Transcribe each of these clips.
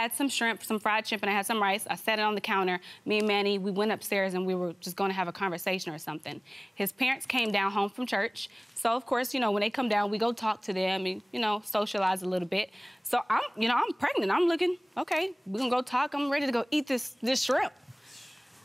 had some shrimp, some fried shrimp, and I had some rice. I set it on the counter. Me and Manny, we went upstairs and we were just going to have a conversation or something. His parents came down home from church. So, of course, you know, when they come down, we go talk to them and, you know, socialize a little bit. So I'm, you know, I'm pregnant. I'm looking, okay, we're gonna go talk. I'm ready to go eat this, this shrimp.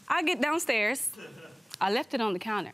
I get downstairs. I left it on the counter.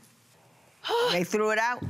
they threw it out?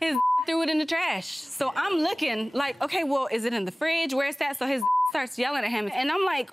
His threw it in the trash. So I'm looking like, okay, well, is it in the fridge? Where's that? So his starts yelling at him. And I'm like,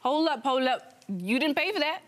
hold up, hold up. You didn't pay for that.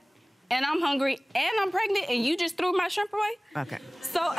And I'm hungry and I'm pregnant and you just threw my shrimp away? Okay. So